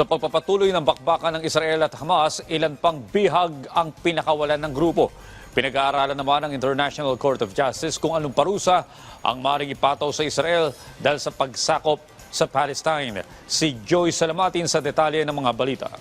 Sa pagpapatuloy ng bakbakan ng Israel at Hamas, ilan pang bihag ang pinakawalan ng grupo. Pinag-aaralan naman ng International Court of Justice kung anong parusa ang maring ipataw sa Israel dahil sa pagsakop sa Palestine. Si Joy Salamatin sa detalye ng mga balita.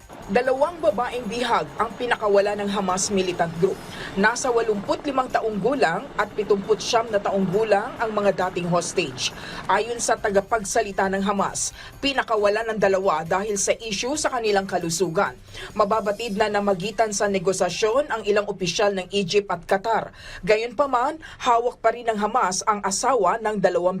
Dalawang babaeng bihag ang pinakawala ng Hamas militant group. Nasa 85 taong gulang at 79 na taong gulang ang mga dating hostage. Ayon sa tagapagsalita ng Hamas, pinakawala ng dalawa dahil sa issue sa kanilang kalusugan. Mababatid na namagitan sa negosasyon ang ilang opisyal ng Egypt at Qatar. Gayunpaman, hawak pa rin ng Hamas ang asawa ng dalawang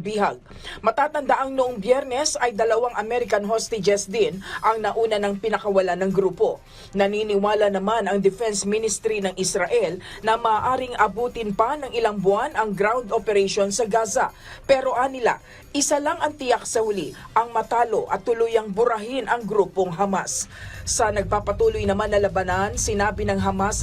bihag. Matatanda ang noong biyernes ay dalawang American hostages din ang nauna ng pinakawala ng grupo. Naniniwala naman ang Defense Ministry ng Israel na maaaring abutin pa ng ilang buwan ang ground operation sa Gaza. Pero anila, isa lang ang tiyak sa huli, ang matalo at tuluyang burahin ang grupong Hamas. Sa nagpapatuloy naman na labanan, sinabi ng Hamas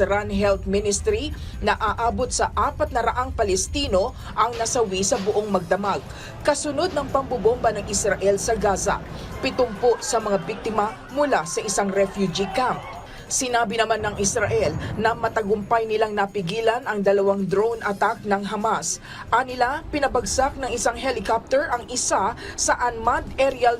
Run Health Ministry na aabot sa apat na raang Palestino ang nasawi sa buong magdamag. Kasunod ng pambubomba ng Israel sa Gaza, pitumpo sa mga biktima mula sa isang refugee camp. Sinabi naman ng Israel na matagumpay nilang napigilan ang dalawang drone attack ng Hamas. Anila, pinabagsak ng isang helicopter ang isa sa unmanned aerial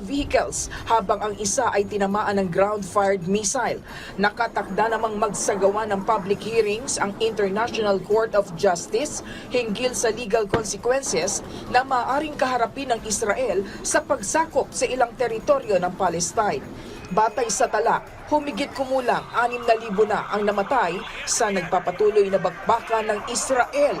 vehicles habang ang isa ay tinamaan ng ground-fired missile. Nakatakda namang magsagawa ng public hearings ang International Court of Justice hinggil sa legal consequences na maaaring kaharapin ng Israel sa pagsakop sa ilang teritoryo ng Palestine. Batay sa tala, humigit kumulang 6,000 na ang namatay sa nagpapatuloy na bakbakan ng Israel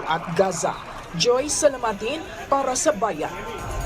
at Gaza. Joy Salamatin para sa Bayan.